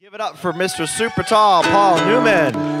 Give it up for Mr. Super Tall, Paul Newman.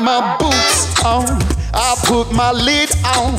My boots on, I put my lid on.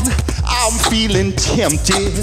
I'm feeling tempted,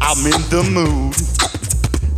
I'm in the mood.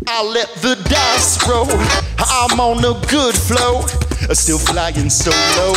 I let the dice roll, I'm on a good flow. Still flying so low,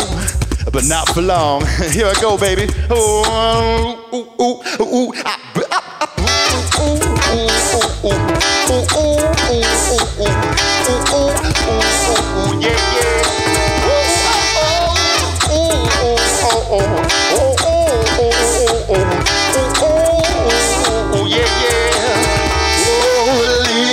but not for long. Here I go, baby. Oh, ooh, ooh, ooh, ah,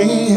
it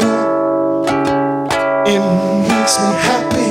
makes me happy.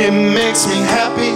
It makes me happy.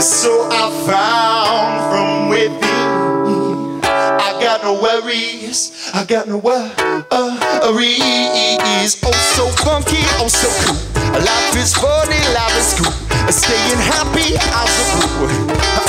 So I found from within. I got no worries. I got no worries. Oh, so funky. Oh, so cool. Life is funny. Life is cool. Staying happy. I'm so cool.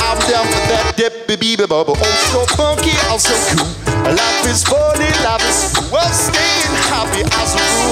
I'm down for that. Dip, baby, bubble. Oh, so funky. Oh, so cool. Life is funny.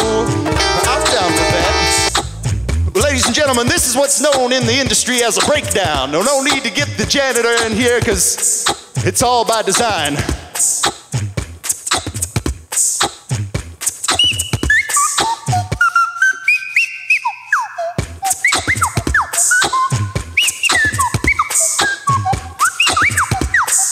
I'm down for that. Ladies and gentlemen, this is what's known in the industry as a breakdown. No, no need to get the janitor in here because it's all by design.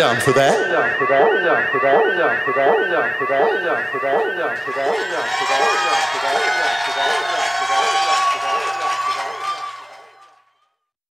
down for that.